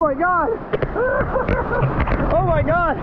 Oh my god! oh my god!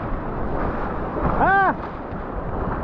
Ah!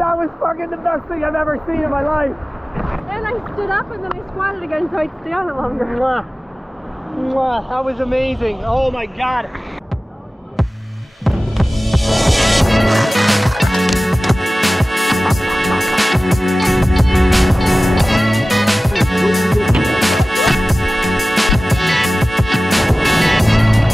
That was fucking the best thing I've ever seen in my life! Then I stood up and then I squatted again so I'd stay on it longer. Mwah. Mwah. That was amazing. Oh my god.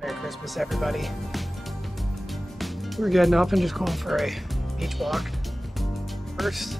Merry Christmas, everybody. We're getting up and just going for a beach walk. First,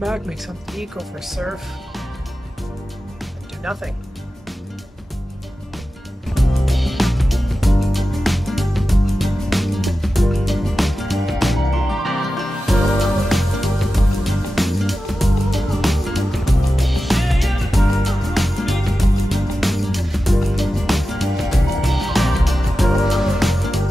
back, make something go for surf, and do nothing.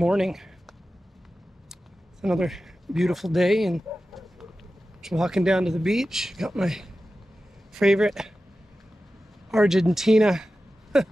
Morning. It's another beautiful day and just walking down to the beach. Got my favorite Argentina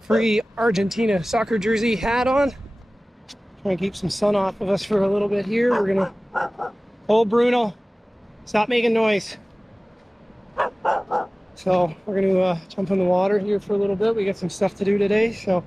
free Argentina soccer jersey hat on. Trying to keep some sun off of us for a little bit here. We're gonna Oh Bruno, stop making noise. So we're to uh, jump in the water here for a little bit. We got some stuff to do today, so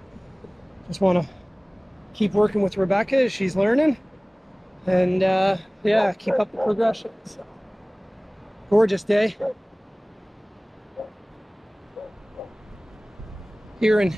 just want to keep working with Rebecca as she's learning, and uh, yeah, keep up the progression. So, gorgeous day here in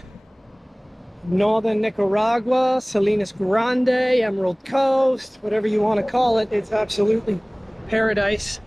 northern Nicaragua, Salinas Grande, Emerald Coast, whatever you want to call it. It's absolutely paradise.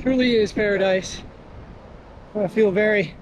Truly is paradise. I feel very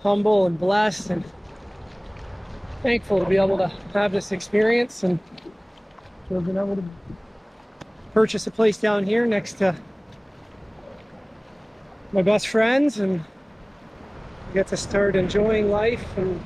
humble and blessed and thankful to be able to have this experience and to have been able to purchase a place down here next to my best friends and get to start enjoying life and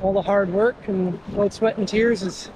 all the hard work and blood, sweat, and tears has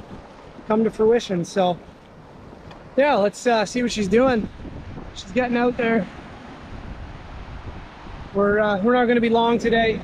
come to fruition. So, yeah, let's uh, see what she's doing. She's getting out there. We're uh, we're not going to be long today.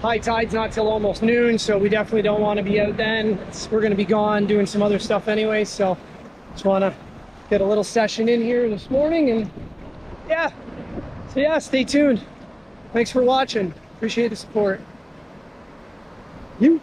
High tide's not till almost noon, so we definitely don't want to be out then. It's, we're going to be gone doing some other stuff anyway. So, just want to get a little session in here this morning, and yeah. So yeah, stay tuned. Thanks for watching. Appreciate the support. You.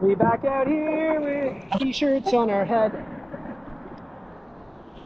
We back out here with t-shirts on our head.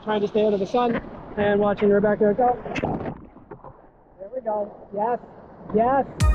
Trying to stay out of the sun and watching Rebecca go. There we go. Yes. Yes.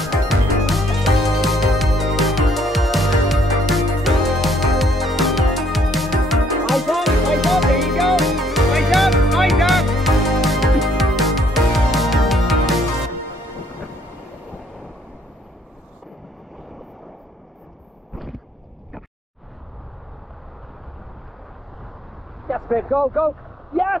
Yes, babe, go, go. Yes!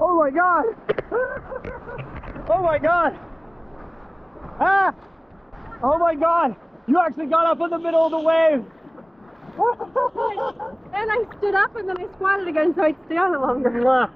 Oh my god! oh my god! Ah! Oh my god! You actually got up in the middle of the wave! And I stood up and then I squatted again so I'd stay on it longer. Mwah.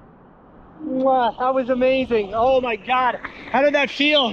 Mwah. That was amazing. Oh my god. How did that feel?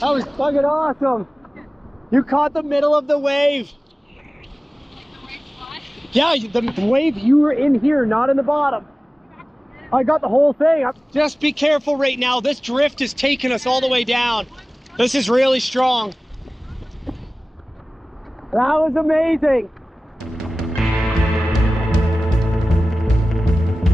That was fucking awesome. You caught the middle of the wave. Yeah, the wave, you were in here, not in the bottom. I got the whole thing. Just be careful right now. This drift is taking us all the way down. This is really strong. That was amazing.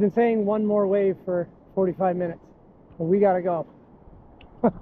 Been saying one more wave for 45 minutes. But we gotta go.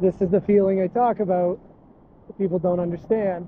this is the feeling I talk about that people don't understand.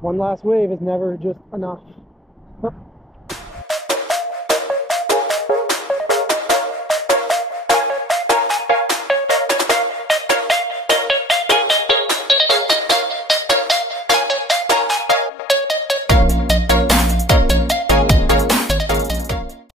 One last wave is never just enough.